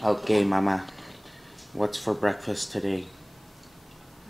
Okay, Mama. What's for breakfast today?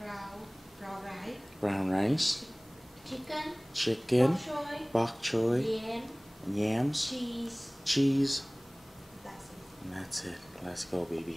Brown, brown rice. Brown rice. Chicken. Chicken. Bok choy. Bok choy. Yam. Yams. Cheese. Cheese. That's it. And that's it. Let's go, baby.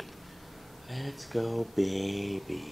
Let's go, baby.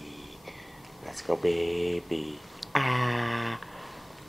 Let's go, baby. Ah.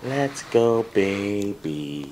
Let's go, baby.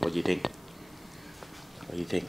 What do you think? What do you think?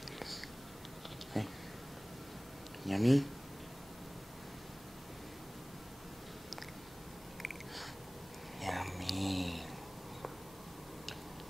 Yummy? Yummy.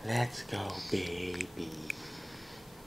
Let's go, baby.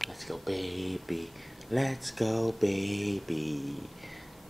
Let's go, baby. Let's go, baby.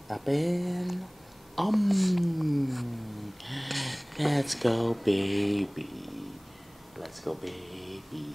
Up in. Um. Let's go, baby. Let's go, baby.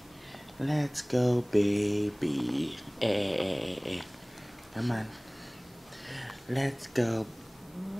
Let's go, baby. Eh, eh, eh, eh. Come on. Let's go,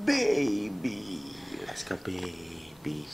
baby. Let's go, baby.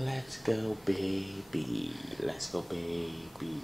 Let's go, baby. Let's go, baby.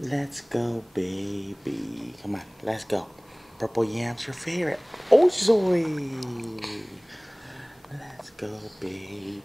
Let's go, baby. Come on, let's go. Purple yam's your favorite. Oh, Zoe. Let's go, baby.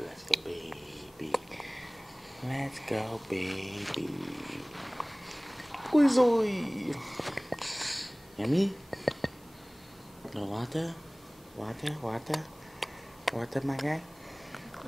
Let's go, baby. Let's go, baby. Oh, Zoe. Yummy? No water? Water? Water? Water, my guy?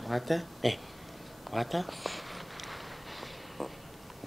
Water? Hey, water?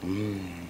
Mmm.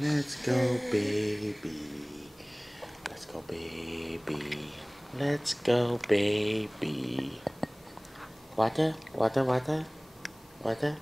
Let's go, baby. Let's go, baby. Let's go, baby. Water? Water, water? Water?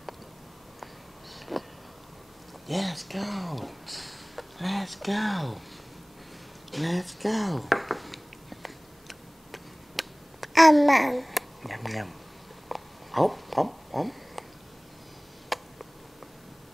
Let's go. Let's go. Let's go. Mama. Yum, yum. Hop, hop, hop.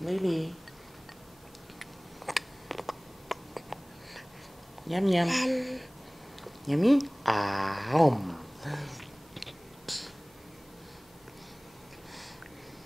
Baby. Yum, yum. Yummy? Ah.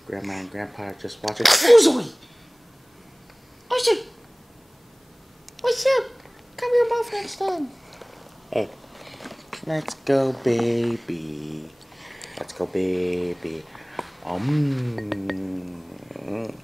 Grandma and Grandpa are just watching. Oh, Zoe! Oh, Zoe! What's up? Come here, next time. Hey. Let's go, baby. Let's go, baby. Um,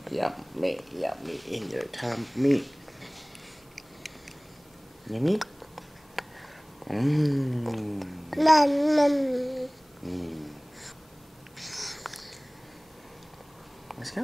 yummy, yummy in your tummy. Yummy? Mmm. Mama. Mm. Let's go.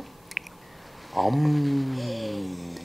Um,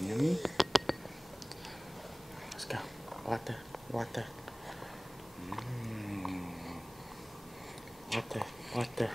yummy. Let's go. Water, water. Mm. Water, water.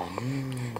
Um.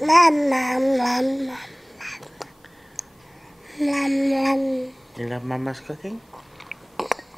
Mama. Mama. Mama. You love Mama's cooking?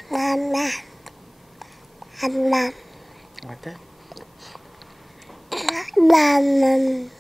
Mama. Mama. Water? Mama.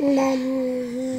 More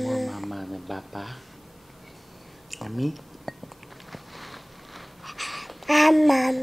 Mama. Mama than Papa. And me? Mama.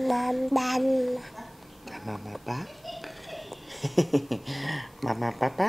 Mama. Mama, Papa? Mama, Papa?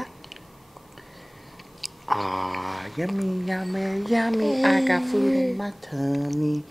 Ah, yummy, yummy, yummy. I got food in my tummy.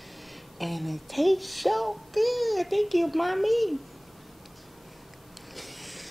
And it tastes so good. Thank you, Mommy.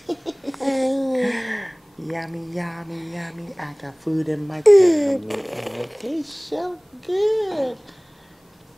Yummy, yummy, yummy. I got food in my tummy. And it tastes so good.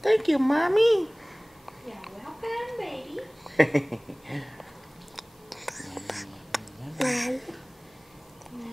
Thank you, Mommy. Baby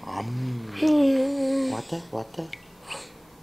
um, Mama. water, water,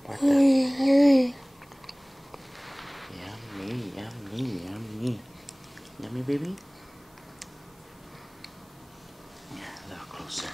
water. Yummy, yummy, yummy. Yummy, baby? Yeah, a little closer.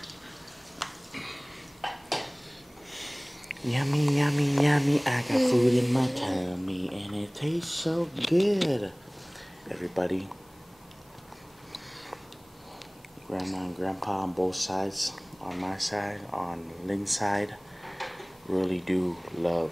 Yummy, yummy, yummy. I got food in my tummy and it tastes so good. Everybody, grandma and grandpa on both sides, on my side, on Lynn's side, really do love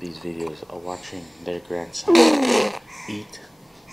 these videos of watching their grandson eat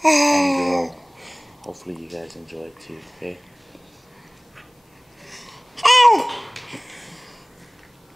and grow. Hopefully you guys enjoy it too, okay?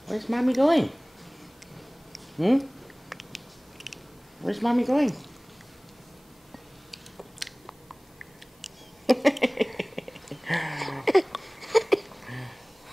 Where's mommy going? Hmm? Where's mommy going?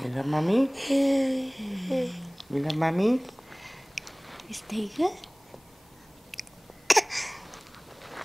You love mommy? You love mommy? Is they good?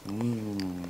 Mmm.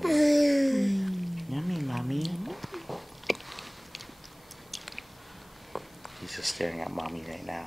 Yummy, mommy. He's just staring at mommy right now.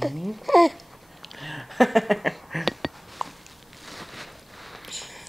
Mommy?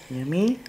Yummy?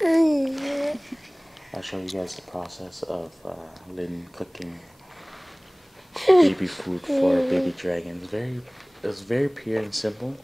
I'll show you guys the process of uh, Lynn cooking baby food for baby dragons. Very, it's very pure and simple.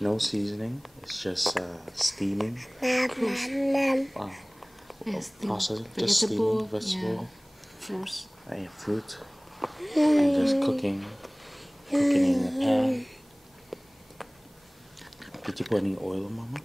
No seasoning. It's just uh, steaming. Wow. Yes, process just steaming vegetable, vegetable Fruits. and fruit and just cooking, cooking in the pan. Did you put any oil, Mama?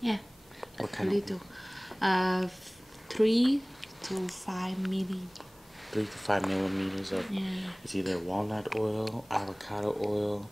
Yeah. What kind of little. Uh, f- three to five milli. three to five millimeters of Yeah. it's either walnut oil, avocado oil,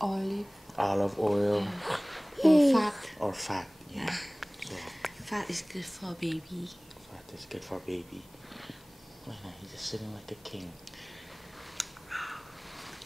Olive olive oil, or fat. or fat. Yeah. So Fat is good for baby. fat is good for baby. Look at he's just sitting like a king.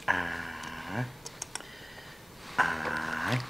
Ah. Ah.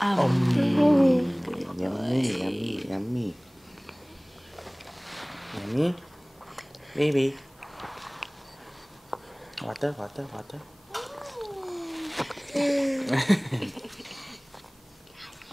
Um, Yummy, yummy, yummy. Yummy. Baby. Water, water, water.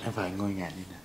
Em phải ngồi nhạt đi nè.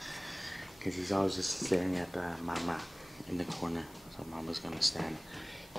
Because he's always just staring at uh, Mama in the corner. So Mama's gonna stand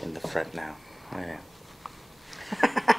in the front now. Oh, yeah.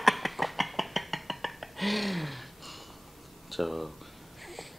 so,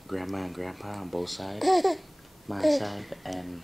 Grandma and Grandpa on both sides, my eh. side and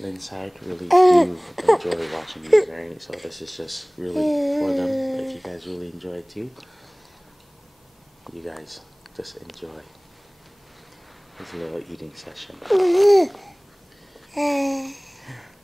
Lynn's side, really eh. do enjoy watching these, right? So this is just really for them. If you eh. guys really enjoy it too, you guys just enjoy this little eating session.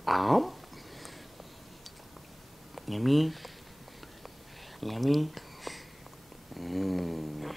Um, yummy, yummy. Mmm.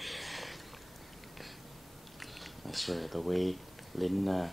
I swear, the way uh,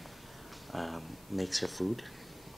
um, makes her food,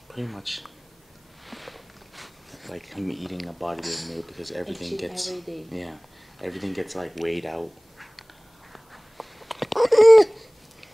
pretty much like him eating a bodybuilding meal because everything gets every yeah, everything gets like weighed out,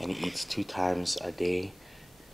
and he eats two times a day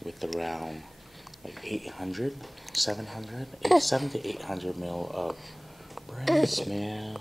with around like 800, 700, eight, 7 to 800 mil of breast milk.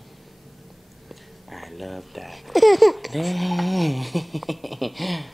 I love that.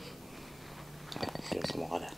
Give some water.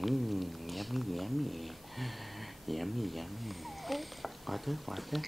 Mmm, yummy, yummy. Yummy, yummy. Water, water.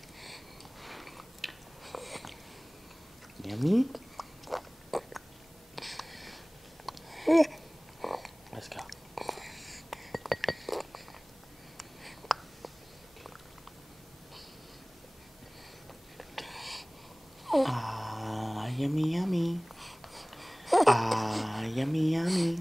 Yummy. Let's go. Ah, yummy, yummy. Ah, yummy, yummy.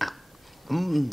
Ah, mmm.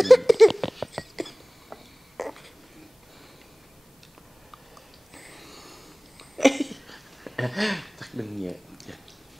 Chắc đừng nhẹ.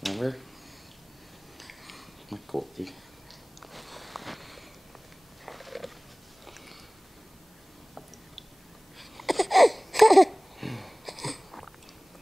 Remember? Mắc cổ đi.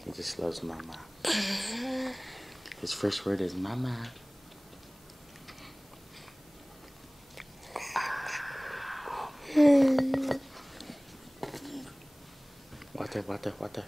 He just loves mama. His first word is mama. Water, water, water.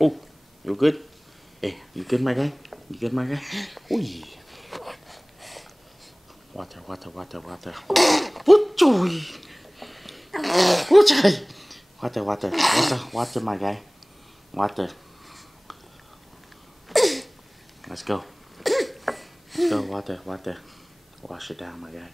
Oh, you good? Hey, you good, my guy? You good, my guy? Ui. Water, water, water, water. Ôi trời! Water, water, water, water, my guy. Water. Let's go. Let's go, water, water. Wash it down, my guy.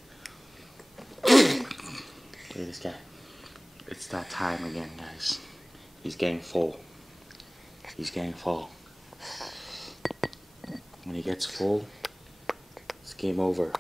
Look at this guy. It's that time again, guys. He's getting full. He's getting full. When he gets full, it's game over.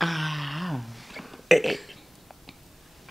Ah. Hey, hey.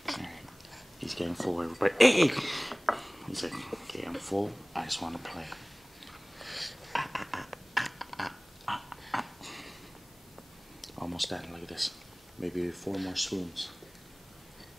Alright. He's getting full, everybody. Hey. He's like, okay, I'm full. I just want to play. Almost done. Look at this. Maybe four more spoons.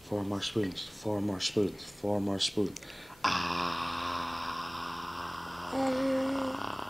Four more spoons. Four more spoons. Four more spoons. Ah.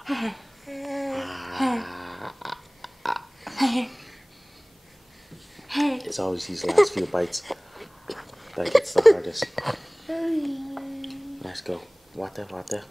It's always these last few bites that gets the hardest. Let's go. Water, water.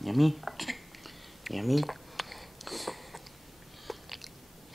Yummy. Yummy.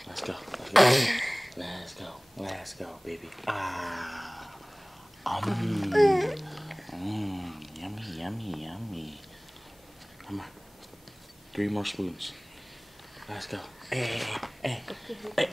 Let's go. Let's go. Let's go. Let's go, baby. Ah. Um. Mmm. Yummy, yummy, yummy. Come on. Three more spoons. Let's go. Hey, hey, hey, hey,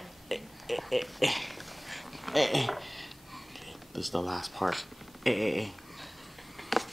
hey, hey, hey, hey. This is the last part. Hey,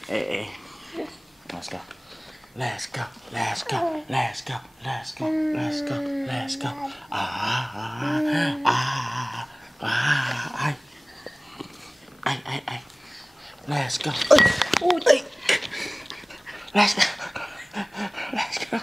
hey, hey. Let's go. Let's go. Let's go. Let's go. Let's go. Let's go. Let's go. Ah, ah, ah, ah, ay. Ay, ay. Let's go. Oh, ay. Let's go. Let's go.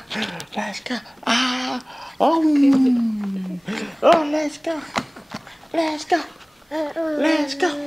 Let's go. Ah. Oh. mm. Oh, let's go. Let's go. Let's go.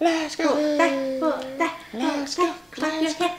Let's go. let's go, let's go. let's go, clap your head.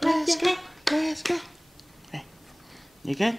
Let's go. Hey, you good?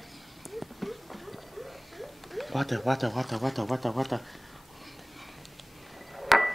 Water, water, water, water, water, water.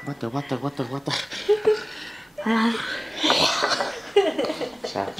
Water, water, water, water. Sorry.